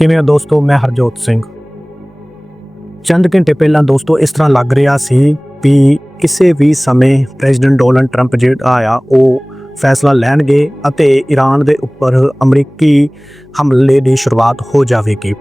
ਕਿਵੇਂ ਹੋ ਦੋਸਤੋ? ਮੈਂ ਹਰਜੋਤ ਸਿੰਘ। ਚੰਦ ਘੰਟੇ ਪਹਿਲਾਂ ਦੋਸਤੋ, ਇਸ ਤਰ੍ਹਾਂ ਲੱਗ ਰਿਹਾ ਸੀ ਵੀ ਕਿਸੇ ਵੀ ਸਮੇਂ ਪ੍ਰੈਜ਼ੀਡੈਂਟ ਡੋਨਲਡ ਟਰੰਪ ਜਿਹੜਾ ਆ ਉਹ ਫੈਸਲਾ ਲੈਣਗੇ ਅਤੇ ਈਰਾਨ ਦੇ ਉੱਪਰ ਅਮਰੀਕੀ ਹਮਲੇ ਦੀ ਸ਼ੁਰੂਆਤ ਹੋ ਜਾਵੇਗੀ।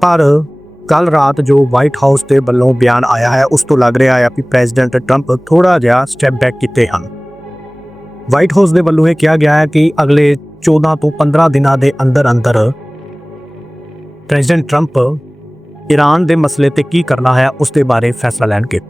ਪਰ ਕੱਲ ਰਾਤ ਜੋ ਵਾਈਟ ਹਾਊਸ ਦੇ ਵੱਲੋਂ ਬਿਆਨ ਆਇਆ ਹੈ, ਉਸ ਤੋਂ ਲੱਗ ਰਿਹਾ ਹੈ ਕਿ ਪ੍ਰੈਜ਼ੀਡੈਂਟ ਟਰੰਪ ਥੋੜਾ ਜਿਹਾ ਸਟੈਪ ਬੈਕ ਕੀਤੇ ਹਨ। ਵਾਈਟ ਹਾਊਸ ਦੇ ਵੱਲੋਂ ਇਹ ਕਿਹਾ ਗਿਆ ਹੈ ਕਿ ਅਗਲੇ 14 ਤੋਂ 15 ਦਿਨਾਂ ਦੇ ਅੰਦਰ ਅੰਦਰ ਪ੍ਰੈਜ਼ੀਡੈਂਟ ਟਰੰਪ ਈਰਾਨ ਦੇ ਮਸਲੇ ਤੇ ਕੀ ਕਰਨਾ ਹੈ, ਉਸ ਦੇ ਬਾਰੇ ਫੈਸਲਾ ਲੈਣਗੇ।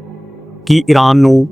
ਕੀ ਈਰਾਨ ਨੂੰ,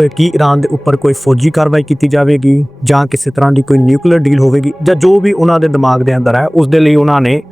ਅਹ ਕੀ ਈਰਾਨ ਦੇ ਉੱਪਰ ਕੋਈ ਫੌਜੀ ਕਾਰਵਾਈ ਕੀਤੀ ਜਾਵੇਗੀ ਜਾਂ ਕਿਸੇ ਤਰ੍ਹਾਂ ਦੀ ਕੋਈ ਨਿਊਕਲੀਅਰ ਡੀਲ ਹੋਵੇਗੀ ਜਾਂ ਜੋ ਵੀ ਉਹਨਾਂ ਦੇ ਦਿਮਾਗ ਦੇ ਅੰਦਰ ਹੈ, ਉਸ ਦੇ ਲਈ ਉਹਨਾਂ ਨੇ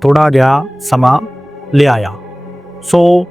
ਥੋੜਾ ਜਿਹਾ ਸਮਾਂ ਲਿਆਇਆ। ਸੋ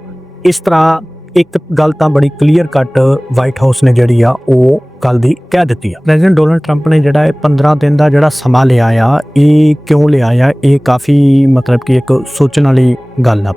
ਇਸ ਤਰ੍ਹਾਂ ਇੱਕ ਗੱਲ ਤਾਂ ਬੜੀ ਕਲੀਅਰ ਕੱਟ ਵਾਈਟ ਹਾਊਸ ਨੇ ਜਿਹੜੀ ਆ, ਉਹ ਗੱਲ ਦੀ ਕਹਿ ਦਿੱਤੀ ਆ। ਪ੍ਰੈਜ਼ੀਡੈਂਟ ਡੋਨਲਡ ਟਰੰਪ ਨੇ ਜਿਹੜਾ ਇਹ 15 ਦਿਨ ਦਾ ਜਿਹੜਾ ਸਮਾਂ ਲਿਆ ਆ, ਇਹ ਕਿਉਂ ਲਿਆ ਆ? ਇਹ ਕਾਫੀ ਮਤਲਬ ਕਿ ਇੱਕ ਸੋਚਣ ਵਾਲੀ ਗੱਲ ਆ।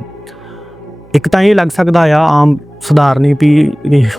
ਇੱਕ ਤਾਂ ਇਹ ਲੱਗ ਸਕਦਾ ਆ, ਆਮ ਸਧਾਰਨੀ ਵੀ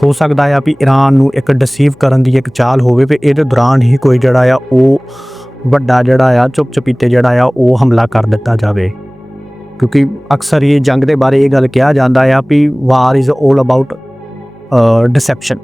ਹੋ ਸਕਦਾ ਆ ਵੀ ਈਰਾਨ ਨੂੰ ਇੱਕ ਡਿਸੀਵ ਕਰਨ ਦੀ ਇੱਕ ਚਾਲ ਹੋਵੇ ਵੀ ਇਹਦੇ ਦੌਰਾਨ ਹੀ ਕੋਈ ਜਿਹੜਾ ਆ, ਉਹ ਵੱਡਾ ਜਿਹੜਾ ਆ ਚੁੱਪ ਚਪੀਤੇ ਜਿਹੜਾ ਆ, ਉਹ ਹਮਲਾ ਕਰ ਦਿੱਤਾ ਜਾਵੇ। ਕਿਉਂਕਿ ਅਕਸਰ ਇਹ ਜੰਗ ਦੇ ਬਾਰੇ ਇਹ ਗੱਲ ਕਿਹਾ ਜਾਂਦਾ ਆ ਵੀ ਵਾਰ ਇਜ਼ 올 ਅਬਾਊਟ ਡਿਸੈਪਸ਼ਨ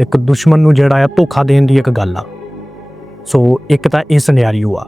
ਇੱਕ ਦੁਸ਼ਮਣ ਨੂੰ ਜਿਹੜਾ ਆ ਧੋਖਾ ਦੇਣ ਦੀ ਇੱਕ ਗੱਲ ਆ। ਸੋ ਇੱਕ ਤਾਂ ਇਹ ਸਿਨੈਰੀਓ ਆ।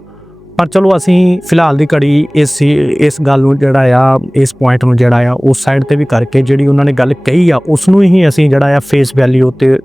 ਪਰ ਚਲੋ ਅਸੀਂ ਫਿਲਹਾਲ ਦੀ ਘੜੀ ਇਸ ਇਸ ਗੱਲ ਨੂੰ ਜਿਹੜਾ ਆ, ਇਸ ਪੁਆਇੰਟ ਨੂੰ ਜਿਹੜਾ ਆ, ਉਸ ਸਾਈਡ ਤੇ ਵੀ ਕਰਕੇ ਜਿਹੜੀ ਉਹਨਾਂ ਨੇ ਗੱਲ ਕਹੀ ਆ ਉਸ ਨੂੰ ਹੀ ਅਸੀਂ ਜਿਹੜਾ ਆ ਫੇਸ ਵੈਲਿਊ ਤੇ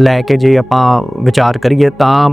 ਲੈ ਕੇ ਜੇ ਆਪਾਂ ਵਿਚਾਰ ਕਰੀਏ ਤਾਂ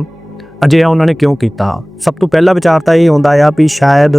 ਅਜੇ ਉਹਨਾਂ ਨੇ ਕਿਉਂ ਕੀਤਾ? ਸਭ ਤੋਂ ਪਹਿਲਾ ਵਿਚਾਰ ਤਾਂ ਇਹ ਆਉਂਦਾ ਆ ਵੀ ਸ਼ਾਇਦ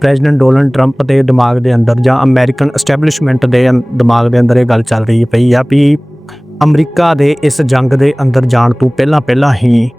ਪ੍ਰੈਜ਼ੀਡੈਂਟ ਡੋਨਲਡ ਟਰੰਪ ਦੇ ਦਿਮਾਗ ਦੇ ਅੰਦਰ ਜਾਂ ਅਮਰੀਕਨ ਐਸਟੈਬਲਿਸ਼ਮੈਂਟ ਦੇ ਅੰ- ਦਿਮਾਗ ਦੇ ਅੰਦਰ ਇਹ ਗੱਲ ਚੱਲ ਰਹੀ ਪਈ ਆ ਵੀ ਅਮਰੀਕਾ ਦੇ ਇਸ ਜੰਗ ਦੇ ਅੰਦਰ ਜਾਣ ਤੋਂ ਪਹਿਲਾਂ ਪਹਿਲਾਂ ਹੀ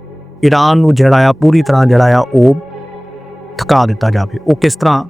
ਈਰਾਨ ਨੂੰ ਜਿਹੜਾ ਆ, ਪੂਰੀ ਤਰ੍ਹਾਂ ਜਿਹੜਾ ਆ, ਉਹ ਥਕਾ ਦਿੱਤਾ ਜਾਵੇ। ਉਹ ਕਿਸ ਤਰ੍ਹਾਂ?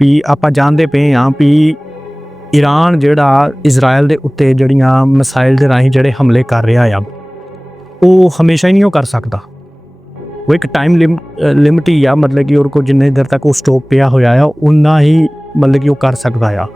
ਵੀ ਆਪਾਂ ਜਾਣਦੇ ਪਏ ਆ ਵੀ ਈਰਾਨ ਜਿਹੜਾ ਇਜ਼ਰਾਈਲ ਦੇ ਉੱਤੇ ਜਿਹੜੀਆਂ ਮਿਸਾਈਲ ਦੇ ਰਾਹੀਂ ਜਿਹੜੇ ਹਮਲੇ ਕਰ ਰਿਹਾ ਆ, ਉਹ ਹਮੇਸ਼ਾ ਹੀ ਨਹੀਂ ਉਹ ਕਰ ਸਕਦਾ। ਉਹ ਇੱਕ ਟਾਈਮ ਲਿਮਟ ਹੀ ਆ, ਮਤਲਬ ਕਿ ਉਹ ਕੋ ਜਿੰਨੇ ਦੇਰ ਤੱਕ ਉਹ ਸਟਾਪ ਪਿਆ ਹੋਇਆ ਆ ਉਨਾ ਹੀ ਮਤਲਬ ਕਿ ਉਹ ਕਰ ਸਕਦਾ ਆ।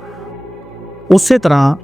ਉਸੇ ਤਰ੍ਹਾਂ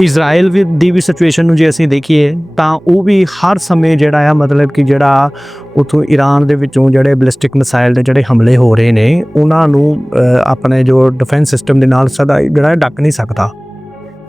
ਇਜ਼ਰਾਈਲ ਵੀ ਦੀ ਵੀ ਸਿਚੁਏਸ਼ਨ ਨੂੰ ਜੇ ਅਸੀਂ ਦੇਖੀਏ, ਤਾਂ ਉਹ ਵੀ ਹਰ ਸਮੇਂ ਜਿਹੜਾ ਆ, ਮਤਲਬ ਕਿ ਜਿਹੜਾ ਉਥੋਂ ਈਰਾਨ ਦੇ ਵਿੱਚੋਂ ਜਿਹੜੇ ਬਲਿਸਟਿਕ ਮਿਸਾਈਲ ਦੇ ਜਿਹੜੇ ਹਮਲੇ ਹੋ ਰਹੇ ਨੇ, ਉਹਨਾਂ ਨੂੰ ਆਪਣੇ ਜੋ ਡਿਫੈਂਸ ਸਿਸਟਮ ਦੇ ਨਾਲ ਸਦਾ ਜਿਹੜਾ ਡੱਕ ਨਹੀਂ ਸਕਦਾ।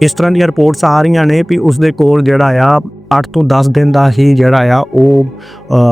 ਇਸ ਤਰ੍ਹਾਂ ਦੀਆਂ ਰਿਪੋਰਟਸ ਆ ਰਹੀਆਂ ਨੇ ਵੀ ਉਸ ਦੇ ਕੋਲ ਜਿਹੜਾ ਆ 8 ਤੋਂ 10 ਦਿਨ ਦਾ ਹੀ ਜਿਹੜਾ ਆ ਉਹ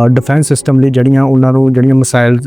ਡਿਫੈਂਸ ਸਿਸਟਮ ਲਈ ਜਿਹੜੀਆਂ ਉਹਨਾਂ ਨੂੰ ਜਿਹੜੀਆਂ ਮਿਸਾਈਲ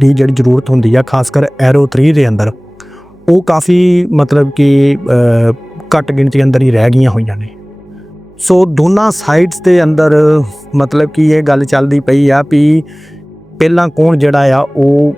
ਦੀ ਜਿਹੜੀ ਜ਼ਰੂਰਤ ਹੁੰਦੀ ਆ, ਖਾਸ ਕਰ ਐਰੋ 3 ਦੇ ਅੰਦਰ, ਉਹ ਕਾਫੀ ਮਤਲਬ ਕਿ ਘੱਟ ਗਿਣਤੀ ਅੰਦਰ ਹੀ ਰਹਿ ਗਈਆਂ ਹੋਈਆਂ ਨੇ। ਸੋ ਦੋਨਾਂ ਸਾਈਡਸ ਦੇ ਅੰਦਰ ਮਤਲਬ ਕਿ ਇਹ ਗੱਲ ਚੱਲਦੀ ਪਈ ਆ ਵੀ ਪਹਿਲਾਂ ਕੌਣ ਜਿਹੜਾ ਆ ਉਹ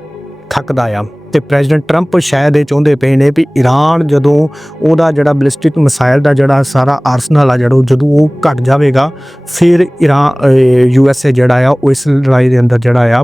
ਥੱਕਦਾ ਆ। ਤੇ ਪ੍ਰੈਜ਼ੀਡੈਂਟ ਟਰੰਪ ਸ਼ਾਇਦ ਇਹ ਚਾਹੁੰਦੇ ਪਏ ਨੇ ਵੀ ਈਰਾਨ ਜਦੋਂ ਉਹਦਾ ਜਿਹੜਾ ਬਲਿਸਟਿਕ ਮਿਸਾਈਲ ਦਾ ਜਿਹੜਾ ਸਾਰਾ ਆਰਸਨਲ ਆ ਜਿਹੜਾ ਜਦੋਂ ਉਹ ਘਟ ਜਾਵੇਗਾ, ਫਿਰ ਈਰਾਨ ਯੂ ਐਸ ਏ ਜਿਹੜਾ ਆ, ਉਹ ਇਸ ਲੜਾਈ ਦੇ ਅੰਦਰ ਜਿਹੜਾ ਆ,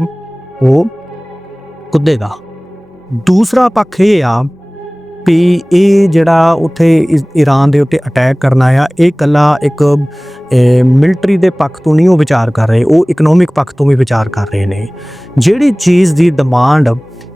ਉਹ ਕੁੱਦੇਗਾ। ਦੂਸਰਾ ਪੱਖ ਇਹ ਆ ਵੀ ਇਹ ਜਿਹੜਾ ਉੱਥੇ ਈਰਾਨ ਦੇ ਉੱਤੇ ਅਟੈਕ ਕਰਨਾ ਆ ਇਹ ਕੱਲਾ ਇੱਕ ਮਿਲਟਰੀ ਦੇ ਪੱਖ ਤੋਂ ਨਹੀਂ, ਉਹ ਵਿਚਾਰ ਕਰ ਰਹੇ, ਉਹ ਇਕਨੋਮਿਕ ਪੱਖ ਤੋਂ ਵੀ ਵਿਚਾਰ ਕਰ ਰਹੇ ਨੇ। ਜਿਹੜੀ ਚੀਜ਼ ਦੀ ਡਿਮਾਂਡ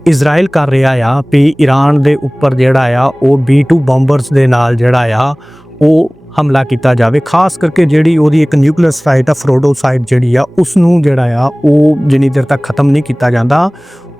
ਇਜ਼ਰਾਈਲ ਕਰ ਰਿਹਾ ਆ, ਵੀ ਈਰਾਨ ਦੇ ਉੱਪਰ ਜਿਹੜਾ ਆ, ਉਹ B2 ਬੰਬਰਸ ਦੇ ਨਾਲ ਜਿਹੜਾ ਆ, ਉਹ ਹਮਲਾ ਕੀਤਾ ਜਾਵੇ, ਖਾਸ ਕਰਕੇ ਜਿਹੜੀ ਉਹਦੀ ਇੱਕ ਨਿਊਕਲੀਅਰ ਸਾਈਟ ਆ ਫਰੋਡੋ ਸਾਈਟ ਜਿਹੜੀ ਆ ਉਸ ਨੂੰ ਜਿਹੜਾ ਆ, ਉਹ ਜਿੰਨੀ ਦੇਰ ਤੱਕ ਖਤਮ ਨਹੀਂ ਕੀਤਾ ਜਾਂਦਾ,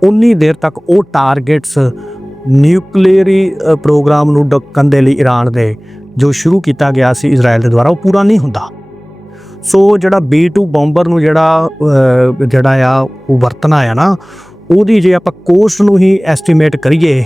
ਉਨੀ ਦੇਰ ਤੱਕ ਉਹ ਟਾਰਗੇਟਸ ਨਿਊਕਲੀਅਰੀ ਪ੍ਰੋਗਰਾਮ ਨੂੰ ਡੱਕਣ ਦੇ ਲਈ ਈਰਾਨ ਦੇ ਜੋ ਸ਼ੁਰੂ ਕੀਤਾ ਗਿਆ ਸੀ ਇਜ਼ਰਾਈਲ ਦੇ ਦੁਆਰਾ, ਉਹ ਪੂਰਾ ਨਹੀਂ ਹੁੰਦਾ। ਸੋ ਜਿਹੜਾ B2 ਬੰਬਰ ਨੂੰ ਜਿਹੜਾ ਜਿਹੜਾ ਆ, ਉਹ ਵਰਤਣਾ ਆ ਨਾ, ਉਹਦੀ ਜੇ ਆਪਾਂ ਕੋਸਟ ਨੂੰ ਹੀ ਐਸਟੀਮੇਟ ਕਰੀਏ,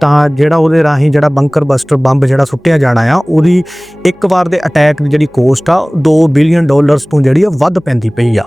ਤਾਂ ਜਿਹੜਾ ਉਹਦੇ ਰਾਹੀਂ ਜਿਹੜਾ ਬੰਕਰ ਬਸਟਰ ਬੰਬ ਜਿਹੜਾ ਸੁੱਟਿਆ ਜਾਣਾ ਆ, ਉਹਦੀ ਇੱਕ ਵਾਰ ਦੇ ਅਟੈਕ ਦੀ ਜਿਹੜੀ ਕੋਸਟ ਆ 2 ਬਿਲੀਅਨ ਡਾਲਰਸ ਤੋਂ ਜਿਹੜੀ ਆ, ਵੱਧ ਪੈਂਦੀ ਪਈ ਆ।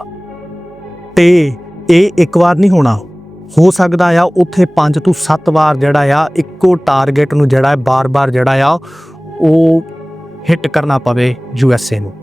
ਤੇ ਇਹ ਇੱਕ ਵਾਰ ਨਹੀਂ ਹੋਣਾ। ਹੋ ਸਕਦਾ ਆ, ਉੱਥੇ 5 ਤੋਂ 7 ਵਾਰ ਜਿਹੜਾ ਆ, ਇੱਕੋ ਟਾਰਗੇਟ ਨੂੰ ਜਿਹੜਾ ਹੈ ਬਾਰ-ਬਾਰ ਜਿਹੜਾ ਆ, ਉਹ ਹਿੱਟ ਕਰਨਾ ਪਵੇ ਯੂ ਐਸ ਏ ਨੂੰ।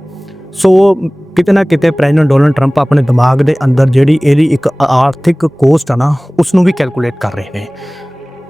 ਸੋ ਕਿਤੇ ਨਾ ਕਿਤੇ ਪ੍ਰੈਜ਼ੀਡੈਂਟ ਡੋਨਲਡ ਟਰੰਪ ਆਪਣੇ ਦਿਮਾਗ ਦੇ ਅੰਦਰ ਜਿਹੜੀ ਇਹਦੀ ਇੱਕ ਆਰਥਿਕ ਕੋਸਟ ਆ ਨਾ ਉਸ ਨੂੰ ਵੀ ਕੈਲਕੂਲੇਟ ਕਰ ਰਹੇ ਨੇ।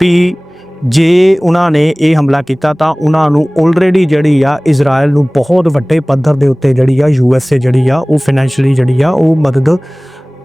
ਵੀ ਜੇ ਉਹਨਾਂ ਨੇ ਇਹ ਹਮਲਾ ਕੀਤਾ ਤਾਂ ਉਹਨਾਂ ਨੂੰ ਆਲਰੇਡੀ ਜਿਹੜੀ ਆ ਇਜ਼ਰਾਈਲ ਨੂੰ ਬਹੁਤ ਵੱਡੇ ਪੱਧਰ ਦੇ ਉੱਤੇ ਜਿਹੜੀ ਆ ਯੂ ਐਸ ਏ ਜਿਹੜੀ ਆ, ਉਹ ਫਾਈਨੈਂਸ਼ੀਅਲੀ ਜਿਹੜੀ ਆ, ਉਹ ਮਦਦ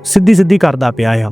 ਸਿੱਧੀ ਸਿੱਧੀ ਕਰਦਾ ਪਿਆ ਆ।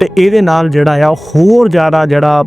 ਤੇ ਇਹਦੇ ਨਾਲ ਜਿਹੜਾ ਆ, ਹੋਰ ਜ਼ਿਆਦਾ ਜਿਹੜਾ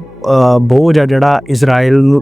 ਬੋਝ ਆ ਜਿਹੜਾ ਇਜ਼ਰਾਈਲ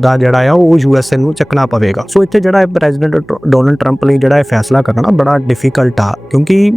ਦਾ ਜਿਹੜਾ ਆ, ਉਹ ਯੂਐਸਏ ਨੂੰ ਚੱਕਣਾ ਪਵੇਗਾ। ਸੋ ਇੱਥੇ ਜਿਹੜਾ ਪ੍ਰੈਜ਼ੀਡੈਂਟ ਡੋਨਲਡ ਟਰੰਪ ਲਈ ਜਿਹੜਾ ਇਹ ਫੈਸਲਾ ਕਰਨਾ ਬੜਾ ਡਿਫਿਕਲਟ ਆ। ਕਿਉਂਕਿ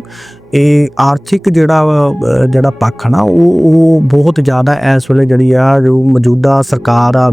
ਇਹ ਆਰਥਿਕ ਜਿਹੜਾ ਜਿਹੜਾ ਪੱਖ ਆ ਨਾ, ਉਹ ਉਹ ਬਹੁਤ ਜ਼ਿਆਦਾ ਇਸ ਵੇਲੇ ਜਿਹੜੀ ਆ, ਜੋ ਮੌਜੂਦਾ ਸਰਕਾਰ ਆ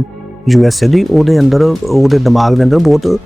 ਯੂਐਸਏ ਦੀ, ਉਹਦੇ ਅੰਦਰ, ਉਹਦੇ ਦਿਮਾਗ ਦੇ ਅੰਦਰ ਬਹੁਤ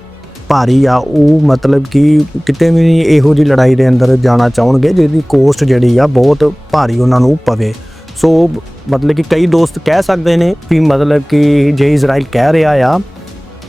ਭਾਰੀ ਆ, ਉਹ ਮਤਲਬ ਕਿ ਕਿਤੇ ਵੀ ਇਹੋ ਜੀ ਲੜਾਈ ਦੇ ਅੰਦਰ ਜਾਣਾ ਚਾਹਣਗੇ, ਜਿਹਦੀ ਕੋਸਟ ਜਿਹੜੀ ਆ ਬਹੁਤ ਭਾਰੀ ਉਹਨਾਂ ਨੂੰ ਪਵੇ। ਸੋ ਮਤਲਬ ਕਿ ਕਈ ਦੋਸਤ ਕਹਿ ਸਕਦੇ ਨੇ ਵੀ ਮਤਲਬ ਕਿ ਜੇ ਇਜ਼ਰਾਈਲ ਕਹਿ ਰਿਹਾ ਆ,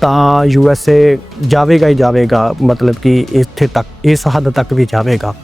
ਤਾਂ ਯੂਐਸਏ ਜਾਵੇਗਾ ਹੀ ਜਾਵੇਗਾ, ਮਤਲਬ ਕਿ ਇੱਥੇ ਤੱਕ, ਇਸ ਹੱਦ ਤੱਕ ਵੀ ਜਾਵੇਗਾ।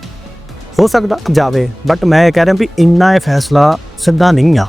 ਹੋ ਸਕਦਾ ਜਾਵੇ ਬਟ ਮੈਂ ਇਹ ਕਹਿ ਰਿਹਾ ਵੀ ਇੰਨਾ ਇਹ ਫੈਸਲਾ ਸਿੱਧਾ ਨਹੀਂ ਆ।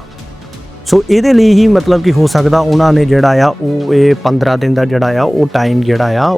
ਸੋ ਇਹਦੇ ਲਈ ਹੀ ਮਤਲਬ ਕਿ ਹੋ ਸਕਦਾ ਉਹਨਾਂ ਨੇ ਜਿਹੜਾ ਆ, ਉਹ ਇਹ 15 ਦਿਨ ਦਾ ਜਿਹੜਾ ਆ, ਉਹ ਟਾਈਮ ਜਿਹੜਾ ਆ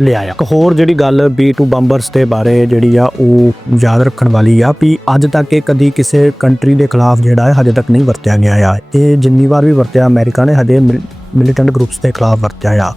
ਲਿਆਇਆ। ਇੱਕ ਹੋਰ ਜਿਹੜੀ ਗੱਲ B2 ਬੰਬਰਸ ਦੇ ਬਾਰੇ ਜਿਹੜੀ ਆ ਉਹ ਯਾਦ ਰੱਖਣ ਵਾਲੀ ਆ ਵੀ ਅੱਜ ਤੱਕ ਇਹ ਕਦੀ ਕਿਸੇ ਕੰਟਰੀ ਦੇ ਖਿਲਾਫ ਜਿਹੜਾ ਹੈ ਹਜੇ ਤੱਕ ਨਹੀਂ ਵਰਤਿਆ ਗਿਆ ਆ। ਇਹ ਜਿੰਨੀ ਵਾਰ ਵੀ ਵਰਤਿਆ, ਅਮਰੀਕਾ ਨੇ ਹਜੇ ਮਿਲੀਟੈਂਟ ਗਰੁੱਪਸ ਦੇ ਖਿਲਾਫ ਵਰਤਿਆ ਆ।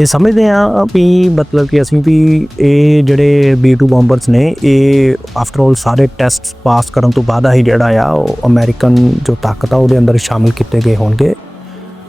ਇਹ ਸਮਝਦੇ ਆ ਵੀ ਮਤਲਬ ਕਿ ਅਸੀਂ ਵੀ ਇਹ ਜਿਹੜੇ B2 ਬੰਬਰਸ ਨੇ, ਇਹ ਆਫਟਰ ਆਲ ਸਾਰੇ ਟੈਸਟ ਪਾਸ ਕਰਨ ਤੋਂ ਬਾਅਦ ਹੀ ਜਿਹੜਾ ਆ ਉਹ ਅਮਰੀਕਨ ਜੋ ਤਾਕਤ ਆ ਉਹਦੇ ਅੰਦਰ ਸ਼ਾਮਿਲ ਕੀਤੇ ਗਏ ਹੋਣਗੇ।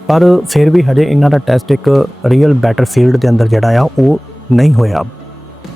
ਪਰ ਫਿਰ ਵੀ ਹਜੇ ਇਹਨਾਂ ਦਾ ਟੈਸਟ ਇੱਕ ਰੀਅਲ ਬੈਟਰਫੀਲਡ ਦੇ ਅੰਦਰ ਜਿਹੜਾ ਆ, ਉਹ ਨਹੀਂ ਹੋਇਆ।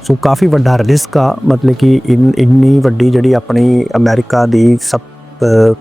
ਸੋ ਕਾਫੀ ਵੱਡਾ ਰਿਸਕ ਆ, ਮਤਲਬ ਕਿ ਇੰਨੀ ਵੱਡੀ ਜਿਹੜੀ ਆਪਣੀ ਅਮਰੀਕਾ ਦੀ ਸਭ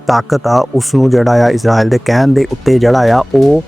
ਤਾਕਤ ਆ ਉਸ ਨੂੰ ਜਿਹੜਾ ਆ ਇਜ਼ਰਾਈਲ ਦੇ ਕਹਿਣ ਦੇ ਉੱਤੇ ਜਿਹੜਾ ਆ, ਉਹ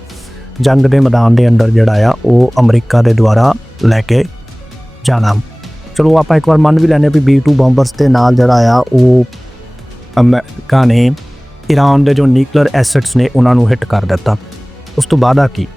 ਜੰਗ ਦੇ ਮੈਦਾਨ ਦੇ ਅੰਦਰ ਜਿਹੜਾ ਆ, ਉਹ ਅਮਰੀਕਾ ਦੇ ਦੁਆਰਾ ਲੈ ਕੇ ਜਾਣਾ। ਚਲੋ, ਆਪਾਂ ਇੱਕ ਵਾਰ ਮੰਨ ਵੀ ਲੈਨੇ ਵੀ B2 ਬੰਬਰਸ ਦੇ ਨਾਲ ਜਿਹੜਾ ਆ, ਉਹ ਅਮਰੀਕਾ ਨੇ ਈਰਾਨ ਦੇ ਜੋ ਨਿਊਕਲੀਅਰ ਐਸੈਟਸ ਨੇ, ਉਹਨਾਂ ਨੂੰ ਹਿੱਟ ਕਰ ਦਿੱਤਾ। ਉਸ ਤੋਂ ਬਾਅਦ ਆ ਕੀ?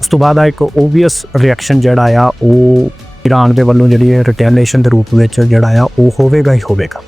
ਉਸ ਤੋਂ ਬਾਅਦ ਆ ਇੱਕ ਓਬਵੀਅਸ ਰਿਐਕਸ਼ਨ ਜਿਹੜਾ ਆ, ਉਹ ਈਰਾਨ ਦੇ ਵੱਲੋਂ ਜਿਹੜੀ ਹੈ ਰਿਟੈਲੀਏਸ਼ਨ ਦੇ ਰੂਪ ਵਿੱਚ ਜਿਹੜਾ ਆ, ਉਹ ਹੋਵੇਗਾ ਹੀ ਹੋਵੇਗਾ।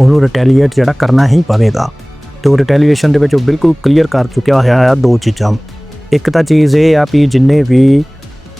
ਉਹਨੂੰ ਰਿਟੈਲੀਏਟ ਜਿਹੜਾ ਕਰਨਾ ਹੀ ਪਵੇਗਾ। ਤੇ ਉਹ ਰਿਟੈਲੀਏਸ਼ਨ ਦੇ ਵਿੱਚ ਉਹ ਬਿਲਕੁਲ ਕਲੀਅਰ ਕਰ ਚੁੱਕਿਆ ਹੋਇਆ ਆ ਦੋ ਚੀਜ਼ਾਂ। ਇੱਕ ਤਾਂ ਚੀਜ਼ ਇਹ ਆ ਵੀ ਜਿੰਨੇ ਵੀ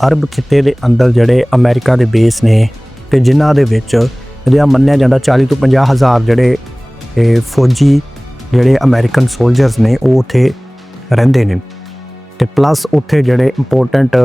ਅਰਬ ਖਿੱਤੇ ਦੇ ਅੰਦਰ ਜਿਹੜੇ ਅਮਰੀਕਾ ਦੇ ਬੇਸ ਨੇ ਤੇ ਜਿਨ੍ਹਾਂ ਦੇ ਵਿੱਚ ਜਿਹੜਾ ਮੰਨਿਆ ਜਾਂਦਾ 40 ਤੋਂ 50 ਹਜ਼ਾਰ ਜਿਹੜੇ ਇਹ ਫੌਜੀ ਜਿਹੜੇ ਅਮਰੀਕਨ ਸੋਲਜਰਸ ਨੇ, ਉਹ ਉੱਥੇ ਰਹਿੰਦੇ ਨੇ। ਤੇ ਪਲੱਸ ਉੱਥੇ ਜਿਹੜੇ ਇੰਪੋਰਟੈਂਟ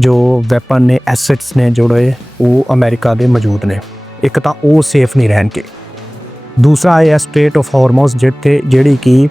ਜੋ ਵੈਪਨ ਨੇ ਐਸੈਟਸ ਨੇ ਜਿਹੜੇ, ਉਹ ਅਮਰੀਕਾ ਦੇ ਮੌਜੂਦ ਨੇ। ਇੱਕ ਤਾਂ ਉਹ ਸੇਫ ਨਹੀਂ ਰਹਿਣਗੇ। ਦੂਸਰਾ ਹੈ ਸਟੇਟ ਆਫ ਹਾਰਮੋਸ ਜਿੱਥੇ ਜਿਹੜੀ ਕਿ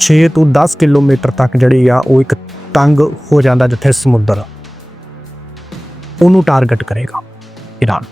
6 ਤੋਂ 10 ਕਿਲੋਮੀਟਰ ਤੱਕ ਜਿਹੜੀ ਆ, ਉਹ ਇੱਕ ਤੰਗ ਹੋ ਜਾਂਦਾ ਜਿੱਥੇ ਸਮੁੰਦਰ ਉਹਨੂੰ ਟਾਰਗੇਟ ਕਰੇਗਾ ਈਰਾਨ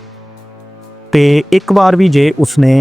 ਤੇ ਇੱਕ ਵਾਰ ਵੀ ਜੇ ਉਸਨੇ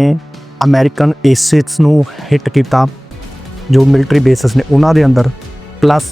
ਅਮਰੀਕਨ ਏਸਿਡਸ ਨੂੰ ਹਿੱਟ ਕੀਤਾ, ਜੋ ਮਿਲਟਰੀ ਬੇਸਿਸ ਨੇ ਉਹਨਾਂ ਦੇ ਅੰਦਰ ਪਲੱਸ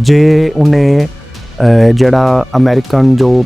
ਜੇ ਉਹਨੇ ਜਿਹੜਾ ਅਮਰੀਕਨ ਜੋ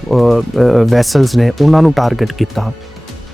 ਵੈਸਲਸ ਨੇ, ਉਹਨਾਂ ਨੂੰ ਟਾਰਗੇਟ ਕੀਤਾ,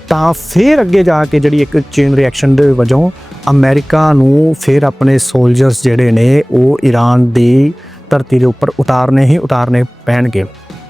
ਤਾਂ ਫਿਰ ਅੱਗੇ ਜਾ ਕੇ ਜਿਹੜੀ ਇੱਕ ਚੇਨ ਰਿਐਕਸ਼ਨ ਦੇ ਵਜੋਂ ਅਮਰੀਕਾ ਨੂੰ ਫਿਰ ਆਪਣੇ ਸੋਲਜਰਸ ਜਿਹੜੇ ਨੇ, ਉਹ ਈਰਾਨ ਦੀ ਧਰਤੀ ਦੇ ਉੱਪਰ ਉਤਾਰਨੇ ਹੀ ਉਤਾਰਨੇ ਪੈਣਗੇ।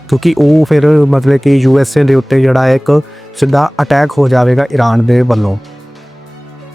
ਕਿਉਂਕਿ ਉਹ ਫਿਰ ਮਤਲਬ ਕਿ ਯੂ ਐੱਸ ਏ ਦੇ ਉੱਤੇ ਜਿਹੜਾ ਹੈ ਇੱਕ ਸਿੱਧਾ ਅਟੈਕ ਹੋ ਜਾਵੇਗਾ ਈਰਾਨ ਦੇ ਵੱਲੋਂ।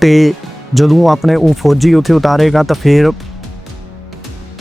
ਤੇ ਜਦੋਂ ਆਪਣੇ ਉਹ ਫੌਜੀ ਉੱਥੇ ਉਤਾਰੇਗਾ, ਤਾਂ ਫਿਰ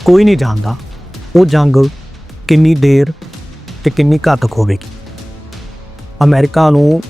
ਕੋਈ ਨਹੀਂ ਜਾਣਦਾ ਉਹ ਜੰਗ ਕਿੰਨੀ ਦੇਰ ਤੇ ਕਿੰਨੀ ਘਾਤਕ ਹੋਵੇਗੀ ਅਮਰੀਕਾ ਨੂੰ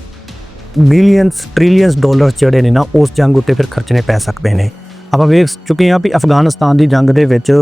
ਮਿਲੀਅਨਸ ਟ੍ਰਿਲੀਅਨਸ ਡਾਲਰ ਜਿਹੜੇ ਨੇ ਨਾ, ਉਸ ਜੰਗ ਉੱਤੇ ਫਿਰ ਖਰਚਣੇ ਪੈ ਸਕਦੇ ਨੇ। ਆਪਾਂ ਵੇਖ ਚੁੱਕੇ ਹਾਂ ਵੀ ਅਫਗਾਨਿਸਤਾਨ ਦੀ ਜੰਗ ਦੇ ਵਿੱਚ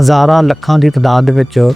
ਹਜ਼ਾਰਾਂ ਲੱਖਾਂ ਦੀ ਤਦਾਦ ਦੇ ਵਿੱਚ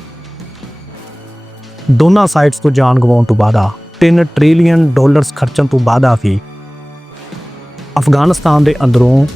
ਦੋਨਾਂ ਸਾਈਡਸ ਤੋਂ ਜਾਨ ਗਵਾਉਣ ਤੋਂ ਬਾਅਦ ਆ 3 ਟ੍ਰਿਲੀਅਨ ਡਾਲਰਸ ਖਰਚਣ ਤੋਂ ਬਾਅਦ ਆ ਵੀ ਅਫਗਾਨਿਸਤਾਨ ਦੇ ਅੰਦਰੋਂ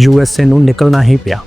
ਯੂਐਸਏ ਨੂੰ ਨਿਕਲਣਾ ਹੀ ਪਿਆ।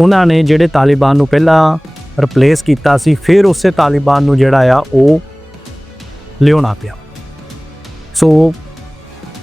ਉਹਨਾਂ ਨੇ ਜਿਹੜੇ ਤਾਲਿਬਾਨ ਨੂੰ ਪਹਿਲਾਂ ਰਿਪਲੇਸ ਕੀਤਾ ਸੀ, ਫਿਰ ਉਸੇ ਤਾਲਿਬਾਨ ਨੂੰ ਜਿਹੜਾ ਆ ਉਹ ਲਿਆਉਣਾ ਪਿਆ। ਸੋ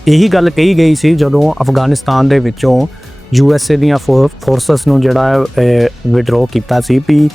ਇਹੀ ਗੱਲ ਕਹੀ ਗਈ ਸੀ ਜਦੋਂ ਅਫਗਾਨਿਸਤਾਨ ਦੇ ਵਿੱਚੋਂ ਯੂ ਐੱਸ ਏ ਦੀਆਂ ਫੋਰਸਸ ਨੂੰ ਜਿਹੜਾ ਵਿਡਰਾਅ ਕੀਤਾ ਸੀ ਵੀ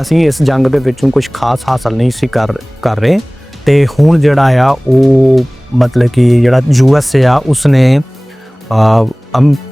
ਅਸੀਂ ਇਸ ਜੰਗ ਦੇ ਵਿੱਚੋਂ ਕੁਝ ਖਾਸ ਹਾਸਲ ਨਹੀਂ ਸੀ ਕਰ ਕਰ ਰਹੇ ਤੇ ਹੁਣ ਜਿਹੜਾ ਆ ਉਹ ਮਤਲਬ ਕਿ ਜਿਹੜਾ ਯੂ ਐੱਸ ਏ ਆ, ਉਸਨੇ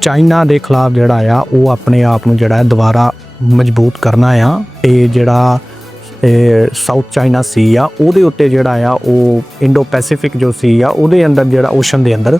ਚਾਈਨਾ ਦੇ ਖਿਲਾਫ ਜਿਹੜਾ ਆ, ਉਹ ਆਪਣੇ ਆਪ ਨੂੰ ਜਿਹੜਾ ਦੁਬਾਰਾ ਮਜ਼ਬੂਤ ਕਰਨਾ ਆ। ਤੇ ਜਿਹੜਾ ਸਾਊਥ ਚਾਈਨਾ ਸੀ ਆ, ਉਹਦੇ ਉੱਤੇ ਜਿਹੜਾ ਆ, ਉਹ ਇੰਡੋ ਪੈਸੀਫਿਕ ਜੋ ਸੀ ਆ, ਉਹਦੇ ਅੰਦਰ ਜਿਹੜਾ ਓਸ਼ਨ ਦੇ ਅੰਦਰ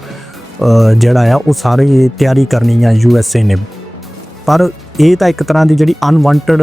ਜਿਹੜਾ ਆ, ਉਹ ਸਾਰੀ ਤਿਆਰੀ ਕਰਨੀ ਆ ਯੂਐਸਏ ਨੇ। ਪਰ ਇਹ ਤਾਂ ਇੱਕ ਤਰ੍ਹਾਂ ਦੀ ਜਿਹੜੀ ਅਨਵਾਂਟਡ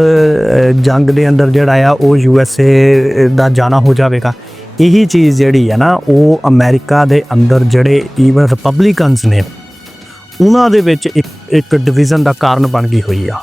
ਜੰਗ ਦੇ ਅੰਦਰ ਜਿਹੜਾ ਆ, ਉਹ ਯੂਐਸਏ ਦਾ ਜਾਣਾ ਹੋ ਜਾਵੇਗਾ। ਇਹੀ ਚੀਜ਼ ਜਿਹੜੀ ਆ ਨਾ, ਉਹ ਅਮਰੀਕਾ ਦੇ ਅੰਦਰ ਜਿਹੜੇ ਈਵਨ ਰਿਪਬਲਿਕਨਸ ਨੇ ਉਹਨਾਂ ਦੇ ਵਿੱਚ ਇੱਕ ਇੱਕ ਡਿਵੀਜ਼ਨ ਦਾ ਕਾਰਨ ਬਣ ਗਈ ਹੋਈ ਆ।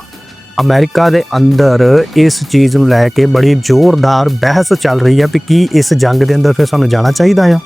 ਅਮਰੀਕਾ ਦੇ ਅੰਦਰ ਇਸ ਚੀਜ਼ ਨੂੰ ਲੈ ਕੇ ਬੜੀ ਜ਼ੋਰਦਾਰ ਬਹਿਸ ਚੱਲ ਰਹੀ ਆ ਵੀ ਕੀ ਇਸ ਜੰਗ ਦੇ ਅੰਦਰ ਫਿਰ ਸਾਨੂੰ ਜਾਣਾ ਚਾਹੀਦਾ ਆ।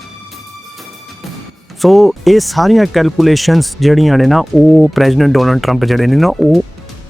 ਸੋ ਇਹ ਸਾਰੀਆਂ ਕੈਲਕੂਲੇਸ਼ਨਸ ਜਿਹੜੀਆਂ ਨੇ ਨਾ, ਉਹ ਪ੍ਰੈਜ਼ੀਡੈਂਟ ਡੋਨਲਡ ਟਰੰਪ ਜਿਹੜੇ ਨੇ ਨਾ, ਉਹ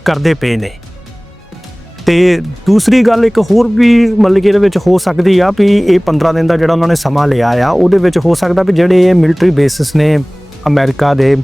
ਕਰਦੇ ਪਏ ਨੇ। ਤੇ ਦੂਸਰੀ ਗੱਲ ਇੱਕ ਹੋਰ ਵੀ ਮਤਲਬ ਕਿ ਇਹਦੇ ਵਿੱਚ ਹੋ ਸਕਦੀ ਆ ਵੀ ਇਹ 15 ਦਿਨ ਦਾ ਜਿਹੜਾ ਉਹਨਾਂ ਨੇ ਸਮਾਂ ਲਿਆ ਆ, ਉਹਦੇ ਵਿੱਚ ਹੋ ਸਕਦਾ ਵੀ ਜਿਹੜੇ ਇਹ ਮਿਲਟਰੀ ਬੇਸਿਸ ਨੇ ਅਮਰੀਕਾ ਦੇ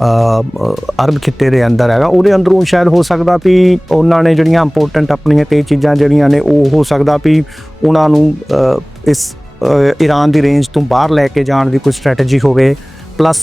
ਅਰਬ ਖਿੱਤੇ ਦੇ ਅੰਦਰ ਹੈਗਾ। ਉਹਦੇ ਅੰਦਰੋਂ ਸ਼ਾਇਦ ਹੋ ਸਕਦਾ ਵੀ ਉਹਨਾਂ ਨੇ ਜਿਹੜੀਆਂ ਇੰਪੋਰਟੈਂਟ ਆਪਣੀਆਂ ਕਈ ਚੀਜ਼ਾਂ ਜਿਹੜੀਆਂ ਨੇ, ਉਹ ਹੋ ਸਕਦਾ ਵੀ ਉਹਨਾਂ ਨੂੰ ਇਸ ਈਰਾਨ ਦੀ ਰੇਂਜ ਤੋਂ ਬਾਹਰ ਲੈ ਕੇ ਜਾਣ ਦੀ ਕੋਈ ਸਟ੍ਰੈਟਜੀ ਹੋਵੇ। ਪਲੱਸ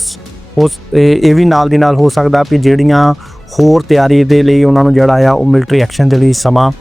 ਉਸ ਇਹ ਵੀ ਨਾਲ ਦੀ ਨਾਲ ਹੋ ਸਕਦਾ ਵੀ ਜਿਹੜੀਆਂ ਹੋਰ ਤਿਆਰੀ ਦੇ ਲਈ ਉਹਨਾਂ ਨੂੰ ਜਿਹੜਾ ਆ, ਉਹ ਮਿਲਟਰੀ ਐਕਸ਼ਨ ਦੇ ਲਈ ਸਮਾਂ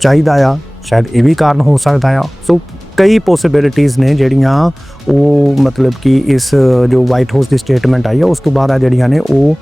ਚਾਹੀਦਾ ਆ। ਸ਼ਾਇਦ ਇਹ ਵੀ ਕਾਰਨ ਹੋ ਸਕਦਾ ਆ। ਸੋ ਕਈ ਪੋਸਿਬਿਲਿਟੀਆਂ ਨੇ ਜਿਹੜੀਆਂ ਉਹ ਮਤਲਬ ਕਿ ਇਸ, ਜੋ ਵਾਈਟ ਹਾਊਸ ਦੀ ਸਟੇਟਮੈਂਟ ਆਈ ਆ, ਉਸ ਤੋਂ ਬਾਅਦ ਆ ਜਿਹੜੀਆਂ ਨੇ ਉਹ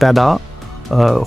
ਪੈਦਾ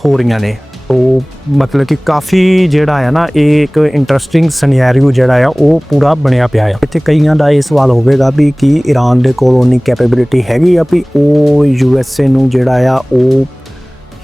ਹੋ ਰਹੀਆਂ ਨੇ। ਉਹ ਮਤਲਬ ਕਿ ਕਾਫੀ ਜਿਹੜਾ ਆ ਨਾ, ਇਹ ਇੱਕ ਇੰਟਰਸਟਿੰਗ ਸਿਨੈਰੀਓ ਜਿਹੜਾ ਆ, ਉਹ ਪੂਰਾ ਬਣਿਆ ਪਿਆ ਆ। ਇੱਥੇ ਕਈਆਂ ਦਾ ਇਹ ਸਵਾਲ ਹੋਵੇਗਾ ਵੀ ਕਿ ਈਰਾਨ ਦੇ ਕੋਲ ਉਨੀ ਕੈਪੇਬਿਲਿਟੀ ਹੈਗੀ ਆ ਵੀ ਉਹ ਯੂਐਸਏ ਨੂੰ ਜਿਹੜਾ ਆ, ਉਹ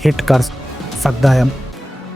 ਹਿੱਟ ਕਰ ਸਕਦਾ ਆ।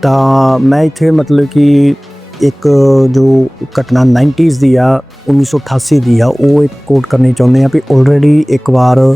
ਤਾਂ ਮੈਂ ਇੱਥੇ ਮਤਲਬ ਕਿ ਇੱਕ ਜੋ ਘਟਨਾ 90s ਦੀ ਆ 1988 ਦੀ ਆ ਉਹ ਇੱਕ ਕੋਟ ਕਰਨੀ ਚਾਹੁੰਦੇ ਆ ਵੀ ਆਲਰੇਡੀ ਇੱਕ ਵਾਰ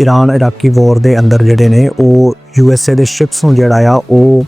ਈਰਾਨ ਇਰਾਕੀ ਵਾਰ ਦੇ ਅੰਦਰ ਜਿਹੜੇ ਨੇ ਉਹ ਯੂਐਸਏ ਦੇ ਸ਼ਿਪਸ ਨੂੰ ਜਿਹੜਾ ਆ ਉਹ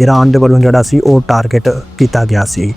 ਈਰਾਨ ਦੇ ਵੱਲੋਂ ਜਿਹੜਾ ਸੀ ਉਹ ਟਾਰਗੇਟ ਕੀਤਾ ਗਿਆ ਸੀ।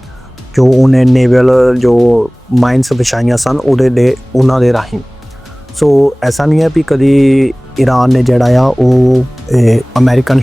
ਜੋ ਉਹਨੇ ਨੇਵਲ ਜੋ ਮਾਈਨਸ ਵਿਛਾਈਆਂ ਸਨ ਉਹਦੇ ਦੇ ਉਹਨਾਂ ਦੇ ਰਾਹੀਂ। ਸੋ ਐਸਾ ਨਹੀਂ ਹੈ ਵੀ ਕਦੀ ਈਰਾਨ ਨੇ ਜਿਹੜਾ ਆ ਉਹ ਇਹ, ਅਮਰੀਕਨ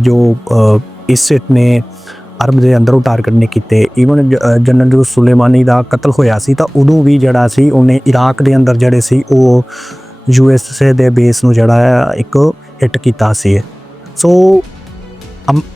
ਜੋ ਅ, ਇਸਿਟ ਨੇ ਅਰਬ ਦੇ ਅੰਦਰੋਂ ਟਾਰਗੇਟ ਨਹੀਂ ਕੀਤੇ। ਈਵਨ ਜਨਰਲ ਜੋ ਸੁਲੇਮਾਨੀ ਦਾ ਕਤਲ ਹੋਇਆ ਸੀ ਤਾਂ ਉਦੋਂ ਵੀ ਜਿਹੜਾ ਸੀ, ਉਹਨੇ ਇਰਾਕ ਦੇ ਅੰਦਰ ਜਿਹੜੇ ਸੀ, ਉਹ ਯੂਐਸਏ ਦੇ ਬੇਸ ਨੂੰ ਜਿਹੜਾ ਇੱਕ ਹਿੱਟ ਕੀਤਾ ਸੀ। ਸੋ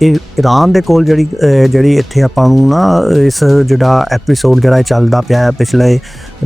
ਈਰਾਨ ਦੇ ਕੋਲ ਜਿਹੜੀ ਜਿਹੜੀ ਇੱਥੇ ਆਪਾਂ ਨੂੰ ਨਾ, ਇਸ ਜਿਹੜਾ ਐਪੀਸੋਡ ਜਿਹੜਾ ਇਹ ਚੱਲਦਾ ਪਿਆ ਹੈ ਪਿਛਲੇ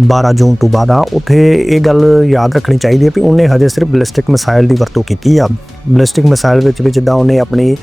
12 ਜੂਨ ਤੋਂ ਬਾਅਦ ਆ, ਉੱਥੇ ਇਹ ਗੱਲ ਯਾਦ ਰੱਖਣੀ ਚਾਹੀਦੀ ਹੈ ਕਿ ਉਹਨੇ ਹਜੇ ਸਿਰਫ ਬਲਿਸਟਿਕ ਮਿਸਾਈਲ ਦੀ ਵਰਤੋਂ ਕੀਤੀ ਆ। ਬਲਿਸਟਿਕ ਮਿਸਾਈਲ ਵਿੱਚ ਵੀ ਜਿੱਦਾਂ ਉਹਨੇ ਆਪਣੀ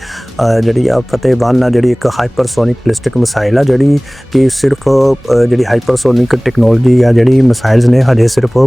ਜਿਹੜੀ ਆ ਫਤਿਹ ਵਨ ਆ, ਜਿਹੜੀ ਇੱਕ ਹਾਈਪਰਸੋਨਿਕ ਬਲਿਸਟਿਕ ਮਿਸਾਈਲ ਆ, ਜਿਹੜੀ ਕਿ ਸਿਰਫ ਜਿਹੜੀ ਹਾਈਪਰਸੋਨਿਕ ਟੈਕਨੋਲੋਜੀ ਆ, ਜਿਹੜੀ ਮਿਸਾਈਲਸ ਨੇ ਹਜੇ ਸਿਰਫ,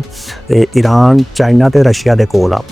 ਇਹ ਈਰਾਨ ਚਾਈਨਾ ਤੇ ਰਸ਼ੀਆ ਦੇ ਕੋਲ ਆ।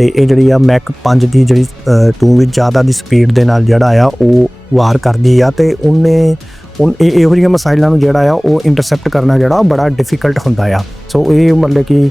ਤੇ ਇਹ ਜਿਹੜੀ ਆ ਮੈਕ 5 ਦੀ ਜਿਹੜੀ ਟੂ ਤੋਂ ਵੀ ਜ਼ਿਆਦਾ ਦੀ ਸਪੀਡ ਦੇ ਨਾਲ ਜਿਹੜਾ ਆ, ਉਹ ਵਾਰ ਕਰਦੀ ਆ ਤੇ ਉਹਨੇ ਉਹ ਇਹ ਇਹੋ ਜਿਹੀਆਂ ਮਸਾਈਲਾਂ ਨੂੰ ਜਿਹੜਾ ਆ, ਉਹ ਇੰਟਰਸੈਪਟ ਕਰਨਾ ਜਿਹੜਾ ਬੜਾ ਡਿਫਿਕਲਟ ਹੁੰਦਾ ਆ। ਸੋ ਇਹ ਮਤਲਬ ਕਿ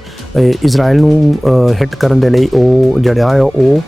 ਇਜ਼ਰਾਈਲ ਨੂੰ ਹਿੱਟ ਕਰਨ ਦੇ ਲਈ ਉਹ ਜਿਹੜਾ ਆ, ਉਹ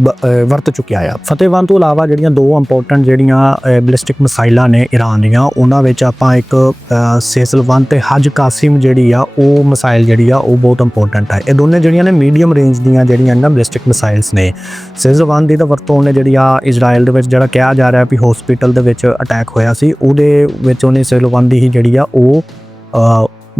ਵਰਤ ਚੁੱਕਿਆ ਆ। ਫਤਿਹਵਾਨ ਤੋਂ ਇਲਾਵਾ ਜਿਹੜੀਆਂ ਦੋ ਇੰਪੋਰਟੈਂਟ ਜਿਹੜੀਆਂ ਬਲਿਸਟਿਕ ਮਿਸਾਈਲਾਂ ਨੇ ਈਰਾਨ ਦੀਆਂ ਉਹਨਾਂ ਵਿੱਚ ਆਪਾਂ ਇੱਕ ਅ, ਸੇਸਲ 1 ਤੇ ਹਜ ਕਾਸਿਮ ਜਿਹੜੀ ਆ ਉਹ ਮਿਸਾਈਲ ਜਿਹੜੀ ਆ ਉਹ ਬਹੁਤ ਇੰਪੋਰਟੈਂਟ ਹੈ ਇਹ ਦੋਨੇ ਜਿਹੜੀਆਂ ਨੇ ਮੀਡੀਅਮ ਰੇਂਜ ਦੀਆਂ ਜਿਹੜੀਆਂ ਨਾ ਬਲਿਸਟਿਕ ਮਿਸਾਈਲਸ ਨੇ। ਸੇਸਲ 1 ਦੀ ਤਾਂ ਵਰਤੋਂ ਉਹਨੇ ਜਿਹੜੀ ਆ ਇਜ਼ਰਾਈਲ ਦੇ ਵਿੱਚ ਜਿਹੜਾ ਕਿਹਾ ਜਾ ਰਿਹਾ ਵੀ ਹਸਪੀਟਲ ਦੇ ਵਿੱਚ ਅਟੈਕ ਹੋਇਆ ਸੀ ਉਹਦੇ ਵਿੱਚ ਉਹਨੇ ਸੇਸਲ 1 ਦੀ ਹੀ ਜਿਹੜੀ ਆ ਉਹ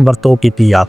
ਵਰਤੋਂ ਕੀਤੀ ਆ।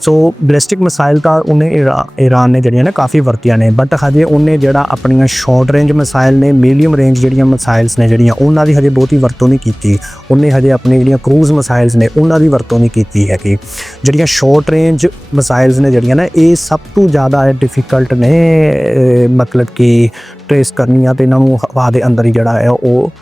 ਸੋ ਬਲਿਸਟਿਕ ਮਿਸਾਈਲ ਤਾਂ ਉਹਨੇ ਈਰਾ- ਈਰਾਨ ਨੇ ਜਿਹੜੀਆਂ ਨੇ ਕਾਫੀ ਵਰਤੀਆਂ ਨੇ ਬਟ ਹਜੇ ਉਹਨੇ ਜਿਹੜਾ ਆਪਣੀਆਂ ਸ਼ਾਰਟ ਰੇਂਜ ਮਿਸਾਈਲ ਨੇ ਮੀਡੀਅਮ ਰੇਂਜ ਜਿਹੜੀਆਂ ਮਿਸਾਈਲਸ ਨੇ ਜਿਹੜੀਆਂ, ਉਹਨਾਂ ਦੀ ਹਜੇ ਬਹੁਤੀ ਵਰਤੋਂ ਨਹੀਂ ਕੀਤੀ। ਉਹਨੇ ਹਜੇ ਆਪਣੀ ਜਿਹੜੀਆਂ ਕਰੂਜ਼ ਮਿਸਾਈਲਸ ਨੇ, ਉਹਨਾਂ ਦੀ ਵਰਤੋਂ ਨਹੀਂ ਕੀਤੀ ਹੈਗੀ। ਜਿਹੜੀਆਂ ਸ਼ਾਰਟ ਰੇਂਜ ਮਿਸਾਈਲਸ ਨੇ ਜਿਹੜੀਆਂ ਨੇ, ਇਹ ਸਭ ਤੋਂ ਜ਼ਿਆਦਾ ਡਿਫਿਕਲਟ ਨੇ ਮਤਲਬ ਕਿ ਟ੍ਰੇਸ ਕਰਨੀਆਂ ਤੇ ਇਹਨਾਂ ਨੂੰ ਹਵਾ ਦੇ ਅੰਦਰ ਹੀ ਜਿਹੜਾ ਹੈ ਉਹ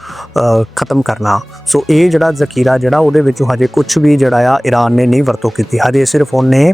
ਖਤਮ ਕਰਨਾ। ਸੋ ਇਹ ਜਿਹੜਾ ਜ਼ਖੀਰਾ ਜਿਹੜਾ ਉਹਦੇ ਵਿੱਚੋਂ ਹਜੇ ਕੁਝ ਵੀ ਜਿਹੜਾ ਆ ਈਰਾਨ ਨੇ ਨਹੀਂ ਵਰਤੋਂ ਕੀਤੀ। ਹਜੇ ਸਿਰਫ ਉਹਨੇ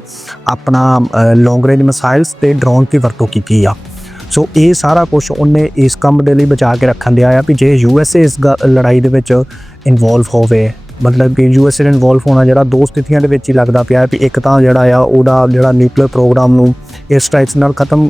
ਆਪਣਾ ਲੌਂਗ ਰੇਂਜ ਮਿਸਾਈਲਸ ਤੇ ਡਰੋਨ ਦੀ ਵਰਤੋਂ ਕੀਤੀ ਆ। ਸੋ ਇਹ ਸਾਰਾ ਕੁਝ ਉਹਨੇ ਇਸ ਕੰਮ ਦੇ ਲਈ ਬਚਾ ਕੇ ਰੱਖਣ ਦਿਆ ਆ ਵੀ ਜੇ ਯੂਐਸਏ ਇਸ ਗ- ਲੜਾਈ ਦੇ ਵਿੱਚ ਇਨਵੋਲਵ ਹੋਵੇ, ਮਤਲਬ ਕਿ ਯੂਐਸਏ ਇਨਵੋਲਵ ਹੋਣਾ ਜਿਹੜਾ ਦੋ ਸਥਿਤੀਆਂ ਦੇ ਵਿੱਚ ਹੀ ਲੱਗਦਾ ਪਿਆ ਹੈ ਵੀ ਇੱਕ ਤਾਂ ਜਿਹੜਾ ਆ ਉਹਦਾ ਜਿਹੜਾ ਨਿਊਕਲੀਅਰ ਪ੍ਰੋਗਰਾਮ ਨੂੰ ਇਸ ਸਟ੍ਰਾਈਕਸ ਨਾਲ ਖਤਮ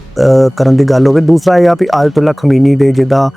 ਕਰਨ ਦੀ ਗੱਲ ਹੋਵੇ। ਦੂਸਰਾ ਇਹ ਆ ਵੀ ਆਇਤੁੱਲਾ ਖਮੀਨੀ ਦੇ ਜਿਹਦਾ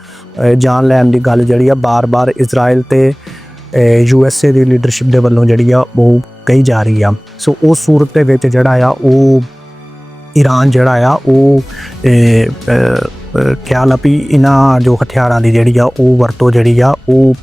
ਜਾਨ ਲੈਣ ਦੀ ਗੱਲ ਜਿਹੜੀ ਆ, ਬਾਰ-ਬਾਰ ਇਜ਼ਰਾਈਲ ਤੇ ਯੂਐਸਏ ਦੀ ਲੀਡਰਸ਼ਿਪ ਦੇ ਵੱਲੋਂ ਜਿਹੜੀ ਆ ਉਹ ਕਹੀ ਜਾ ਰਹੀ ਆ। ਸੋ ਉਸ ਸੂਰਤ ਦੇ ਵਿੱਚ ਜਿਹੜਾ ਆ ਉਹ ਈਰਾਨ ਜਿਹੜਾ ਆ ਉਹ ਖਿਆਲ ਆ ਵੀ ਇਹਨਾਂ ਜੋ ਹਥਿਆਰਾਂ ਦੀ ਜਿਹੜੀ ਆ ਉਹ ਵਰਤੋਂ ਜਿਹੜੀ ਆ ਉਹ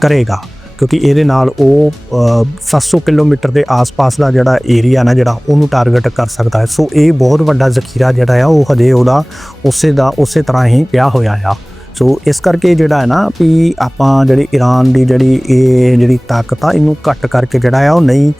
ਕਰੇਗਾ। ਕਿਉਂਕਿ ਇਹਦੇ ਨਾਲ ਉਹ ਅ, 700 ਕਿਲੋਮੀਟਰ ਦੇ ਆਸ-ਪਾਸ ਦਾ ਜਿਹੜਾ ਏਰੀਆ ਨਾ ਜਿਹੜਾ ਉਹਨੂੰ ਟਾਰਗੇਟ ਕਰ ਸਕਦਾ ਹੈ। ਸੋ ਇਹ ਬਹੁਤ ਵੱਡਾ ਜ਼ਖੀਰਾ ਜਿਹੜਾ ਆ ਉਹ ਹਜੇ ਉਹਦਾ ਉਸੇ ਦਾ ਉਸੇ ਤਰ੍ਹਾਂ ਹੀ ਪਿਆ ਹੋਇਆ ਆ। ਸੋ ਇਸ ਕਰਕੇ ਜਿਹੜਾ ਹੈ ਨਾ ਵੀ ਆਪਾਂ ਜਿਹੜੀ ਈਰਾਨ ਦੀ ਜਿਹੜੀ ਇਹ ਜਿਹੜੀ ਤਾਕਤ ਆ, ਇਹਨੂੰ ਘੱਟ ਕਰਕੇ ਜਿਹੜਾ ਆ, ਉਹ ਨਹੀਂ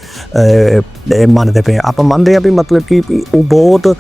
ਮੰਨਦੇ ਪਏ ਆਪਾਂ ਮੰਨਦੇ ਆ ਵੀ ਮਤਲਬ ਕਿ ਵੀ ਉਹ ਬਹੁਤ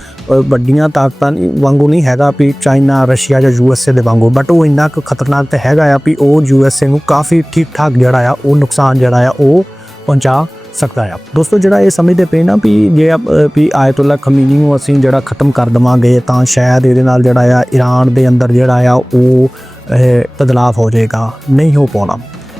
ਵੱਡੀਆਂ ਤਾਕਤਾਂ ਵਾਂਗੂ ਨਹੀਂ ਹੈਗਾ ਵੀ ਚਾਈਨਾ ਰਸ਼ੀਆ ਜਾਂ ਯੂਐਸਏ ਦੇ ਵਾਂਗੂ ਬਟ ਉਹ ਇੰਨਾ ਕੁ ਖਤਰਨਾਕ ਤੇ ਹੈਗਾ ਆ ਵੀ ਉਹ ਯੂਐਸਏ ਨੂੰ ਕਾਫੀ ਠੀਕ ਠਾਕ ਜਿਹੜਾ ਆ, ਉਹ ਨੁਕਸਾਨ ਜਿਹੜਾ ਆ, ਉਹ ਪਹੁੰਚਾ ਸਕਦਾ ਆ। ਦੋਸਤੋ ਜਿਹੜਾ ਇਹ ਸਮਝਦੇ ਪਏ ਨਾ ਵੀ ਜੇ ਆਪ- ਅ, ਵੀ ਆਇਤੁੱਲਾ ਖਮੀਨੀ ਨੂੰ ਅਸੀਂ ਜਿਹੜਾ ਖਤਮ ਕਰ ਦਵਾਂਗੇ ਤਾਂ ਸ਼ਾਇਦ ਇਹਦੇ ਨਾਲ ਜਿਹੜਾ ਆ ਈਰਾਨ ਦੇ ਅੰਦਰ ਜਿਹੜਾ ਆ ਉਹ ਇਹ, ਬਦਲਾਵ ਹੋ ਜਾਏਗਾ। ਨਹੀਂ ਹੋ ਪਾਉਣਾ।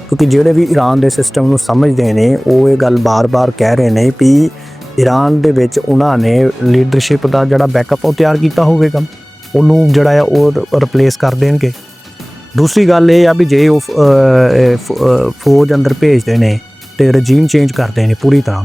ਕਿਉਂਕਿ ਜਿਹੜੇ ਵੀ ਈਰਾਨ ਦੇ ਸਿਸਟਮ ਨੂੰ ਸਮਝਦੇ ਨੇ ਉਹ ਇਹ ਗੱਲ ਬਾਰ-ਬਾਰ ਕਹਿ ਰਹੇ ਨੇ ਵੀ ਈਰਾਨ ਦੇ ਵਿੱਚ ਉਹਨਾਂ ਨੇ ਲੀਡਰਸ਼ਿਪ ਦਾ ਜਿਹੜਾ ਬੈਕਅਪ ਉਹ ਤਿਆਰ ਕੀਤਾ ਹੋਵੇਗਾ। ਉਹਨੂੰ ਜਿਹੜਾ ਆ ਉਹ ਰਿਪਲੇਸ ਕਰ ਦੇਣਗੇ। ਦੂਸਰੀ ਗੱਲ ਇਹ ਆ ਵੀ ਜੇ ਉਹ ਫੌਜ ਅੰਦਰ ਭੇਜਦੇ ਨੇ ਤੇ ਰਜੀਮ ਚੇਂਜ ਕਰਦੇ ਨੇ ਪੂਰੀ ਤਰ੍ਹਾਂ।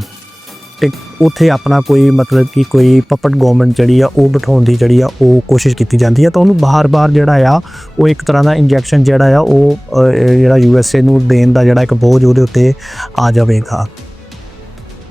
ਤੇ ਉੱਥੇ ਆਪਣਾ ਕੋਈ ਮਤਲਬ ਕਿ ਕੋਈ ਪਪਟ ਗਵਰਨਮੈਂਟ ਜਿਹੜੀ ਆ ਉਹ ਬਿਠਾਉਣ ਦੀ ਜਿਹੜੀ ਆ ਉਹ ਕੋਸ਼ਿਸ਼ ਕੀਤੀ ਜਾਂਦੀ ਆ। ਤਾਂ ਉਹਨੂੰ ਬਾਰ-ਬਾਰ ਜਿਹੜਾ ਆ ਉਹ ਇੱਕ ਤਰ੍ਹਾਂ ਦਾ ਇੰਜੈਕਸ਼ਨ ਜਿਹੜਾ ਆ ਉਹ ਅ, ਜਿਹੜਾ ਯੂਐਸਏ ਨੂੰ ਦੇਣ ਦਾ ਜਿਹੜਾ ਇੱਕ ਬੋਝ ਉਹਦੇ ਉੱਤੇ ਆ ਜਾਵੇਗਾ।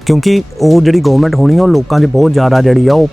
ਕਿਉਂਕਿ ਉਹ ਜਿਹੜੀ ਗਵਰਨਮੈਂਟ ਹੋਣੀ ਆ ਉਹ ਲੋਕਾਂ 'ਚ ਬਹੁਤ ਜ਼ਿਆਦਾ ਜਿਹੜੀ ਆ ਉਹ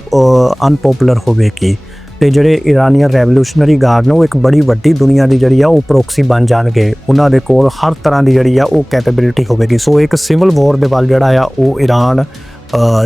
ਅਨਪਪੂਲਰ ਹੋਵੇਗੀ। ਤੇ ਜਿਹੜੇ ਇਰਾਨੀਅਨ ਰੈਵੋਲੂਸ਼ਨਰੀ ਗਾਰਡ ਨੇ, ਉਹ ਇੱਕ ਬੜੀ ਵੱਡੀ ਦੁਨੀਆ ਦੀ ਜਿਹੜੀ ਆ, ਉਹ ਪ੍ਰੋਕਸੀ ਬਣ ਜਾਣਗੇ। ਉਹਨਾਂ ਦੇ ਕੋਲ ਹਰ ਤਰ੍ਹਾਂ ਦੀ ਜਿਹੜੀ ਆ, ਉਹ ਕੈਪੇਬਿਲਿਟੀ ਹੋਵੇਗੀ। ਸੋ ਇੱਕ ਸਿਵਲ ਵਾਰ ਦੇ ਵੱਲ ਜਿਹੜਾ ਆ, ਉਹ ਈਰਾਨ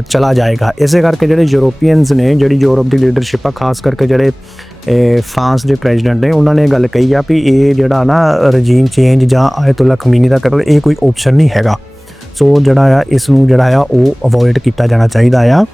ਚਲਾ ਜਾਏਗਾ। ਇਸੇ ਕਰਕੇ ਜਿਹੜੇ ਯੂਰੋਪੀਅਨਸ ਨੇ, ਜਿਹੜੀ ਯੂਰਪ ਦੀ ਲੀਡਰਸ਼ਿਪ ਆ, ਖਾਸ ਕਰਕੇ ਜਿਹੜੇ ਫਰਾਂਸ ਦੇ ਪ੍ਰੈਜ਼ੀਡੈਂਟ ਨੇ, ਉਹਨਾਂ ਨੇ ਗੱਲ ਕਹੀ ਆ ਵੀ ਇਹ ਜਿਹੜਾ ਨਾ ਰਜੀਮ ਚੇਂਜ ਜਾਂ ਆਇਤੁੱਲਾ ਖਮੀਨੀ ਦਾ ਕਤਲ ਇਹ ਕੋਈ ਆਪਸ਼ਨ ਨਹੀਂ ਹੈਗਾ। ਸੋ ਜਿਹੜਾ ਆ, ਇਸ ਨੂੰ ਜਿਹੜਾ ਆ, ਉਹ ਅਵੋਇਡ ਕੀਤਾ ਜਾਣਾ ਚਾਹੀਦਾ ਆ।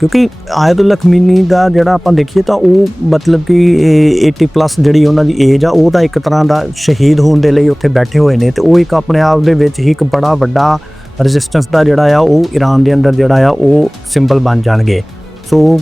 ਕਿਉਂਕਿ ਆਇਤੁੱਲਾ ਖਮੀਨੀ ਦਾ ਜਿਹੜਾ ਆਪਾਂ ਦੇਖੀਏ ਤਾਂ ਉਹ ਮਤਲਬ ਕਿ ਇਹ 80 ਪਲੱਸ ਜਿਹੜੀ ਉਹਨਾਂ ਦੀ ਏਜ ਆ, ਉਹ ਤਾਂ ਇੱਕ ਤਰ੍ਹਾਂ ਦਾ ਸ਼ਹੀਦ ਹੋਣ ਦੇ ਲਈ ਉੱਥੇ ਬੈਠੇ ਹੋਏ ਨੇ ਤੇ ਉਹ ਇੱਕ ਆਪਣੇ ਆਪ ਦੇ ਵਿੱਚ ਹੀ ਇੱਕ ਬੜਾ ਵੱਡਾ ਰੈਜ਼ਿਸਟੈਂਸ ਦਾ ਜਿਹੜਾ ਆ, ਉਹ ਈਰਾਨ ਦੇ ਅੰਦਰ ਜਿਹੜਾ ਆ, ਉਹ ਸਿੰਬਲ ਬਣ ਜਾਣਗੇ। ਸੋ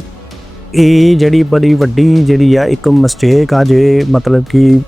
ਇਹ ਜਿਹੜੀ ਬੜੀ ਵੱਡੀ ਜਿਹੜੀ ਆ, ਇੱਕ ਮਿਸਟੇਕ ਆ ਜੇ ਮਤਲਬ ਕਿ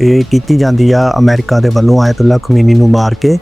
ਇਹ ਕੀਤੀ ਜਾਂਦੀ ਆ ਅਮਰੀਕਾ ਦੇ ਵੱਲੋਂ ਆਇਤੁੱਲਾ ਖਮੀਨੀ ਨੂੰ ਮਾਰ ਕੇ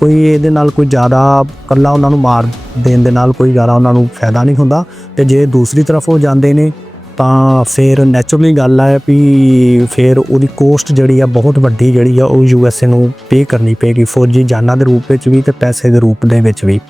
ਕੋਈ ਇਹਦੇ ਨਾਲ ਕੋਈ ਜ਼ਿਆਦਾ ਕੱਲਾ ਉਹਨਾਂ ਨੂੰ ਮਾਰ ਦੇਣ ਦੇ ਨਾਲ ਕੋਈ ਜ਼ਿਆਦਾ ਉਹਨਾਂ ਨੂੰ ਫਾਇਦਾ ਨਹੀਂ ਹੁੰਦਾ ਤੇ ਜੇ ਦੂਸਰੀ ਤਰਫ ਉਹ ਜਾਂਦੇ ਨੇ ਤਾਂ ਫਿਰ ਨੈਚੁਰਲੀ ਗੱਲ ਹੈ ਵੀ ਫਿਰ ਉਹਦੀ ਕੋਸਟ ਜਿਹੜੀ ਆ ਬਹੁਤ ਵੱਡੀ ਜਿਹੜੀ ਆ ਉਹ ਯੂਐਸਏ ਨੂੰ ਪੇ ਕਰਨੀ ਪਏਗੀ ਫੌਜੀ ਜਾਨਾਂ ਦੇ ਰੂਪ ਵਿੱਚ ਵੀ ਤੇ ਪੈਸੇ ਦੇ ਰੂਪ ਦੇ ਵਿੱਚ ਵੀ।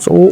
ਸੋ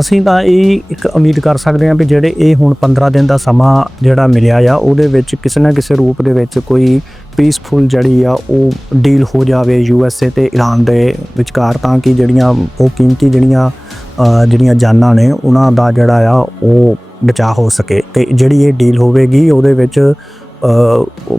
ਅਸੀਂ ਤਾਂ ਇਹ ਇੱਕ ਉਮੀਦ ਕਰ ਸਕਦੇ ਹਾਂ ਵੀ ਜਿਹੜੇ ਇਹ ਹੁਣ 15 ਦਿਨ ਦਾ ਸਮਾਂ ਜਿਹੜਾ ਮਿਲਿਆ ਆ, ਉਹਦੇ ਵਿੱਚ ਕਿਸੇ ਨਾ ਕਿਸੇ ਰੂਪ ਦੇ ਵਿੱਚ ਕੋਈ ਪੀਸਫੁਲ ਜਿਹੜੀ ਆ, ਉਹ ਡੀਲ ਹੋ ਜਾਵੇ ਯੂ ਐੱਸ ਏ ਤੇ ਈਰਾਨ ਦੇ ਵਿਚਕਾਰ, ਤਾਂ ਕਿ ਜਿਹੜੀਆਂ ਉਹ ਕੀਮਤੀ ਜਿਹੜੀਆਂ ਜਿਹੜੀਆਂ ਜਾਨਾਂ ਨੇ, ਉਹਨਾਂ ਦਾ ਜਿਹੜਾ ਆ, ਉਹ ਬਚਾਅ ਹੋ ਸਕੇ। ਤੇ ਜਿਹੜੀ ਇਹ ਡੀਲ ਹੋਵੇਗੀ, ਉਹਦੇ ਵਿੱਚ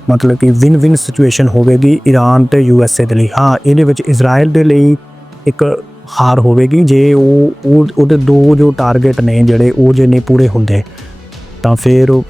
ਮਤਲਬ ਕਿ ਵਿਨ ਵਿਨ ਸਿਚੁਏਸ਼ਨ ਹੋਵੇਗੀ ਈਰਾਨ ਤੇ ਏ ਦੇ ਲਈ। ਹਾਂ, ਇਹਦੇ ਵਿੱਚ ਇਜ਼ਰਾਈਲ ਦੇ ਲਈ ਇੱਕ ਹਾਰ ਹੋਵੇਗੀ, ਜੇ ਉਹ ਉਹਦੇ ਦੋ ਜੋ ਟਾਰਗੇਟ ਨੇ ਜਿਹੜੇ ਉਹ ਜੇ ਨਹੀਂ ਪੂਰੇ ਹੁੰਦੇ, ਤਾਂ ਫਿਰ ਉਹ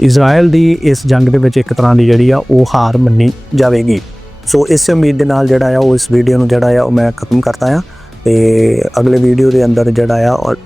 ਇਜ਼ਰਾਈਲ ਦੀ ਇਸ ਜੰਗ ਦੇ ਵਿੱਚ ਇੱਕ ਤਰ੍ਹਾਂ ਦੀ ਜਿਹੜੀ ਆ, ਉਹ ਹਾਰ ਮੰਨੀ ਜਾਵੇਗੀ। ਸੋ ਇਸ ਉਮੀਦ ਦੇ ਨਾਲ ਜਿਹੜਾ ਆ, ਉਹ ਇਸ ਵੀਡੀਓ ਨੂੰ ਜਿਹੜਾ ਆ, ਉਹ ਮੈਂ ਖਤਮ ਕਰਦਾ ਆ ਤੇ ਅਗਲੇ ਵੀਡੀਓ ਦੇ ਅੰਦਰ ਜਿਹੜਾ ਆ, ਔਰ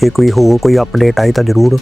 ਜੇ ਕੋਈ ਹੋਰ ਕੋਈ ਅਪਡੇਟ ਆਈ ਤਾਂ ਜ਼ਰੂਰ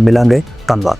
ਮਿਲਾਂਗੇ। ਧੰਨਵਾਦ।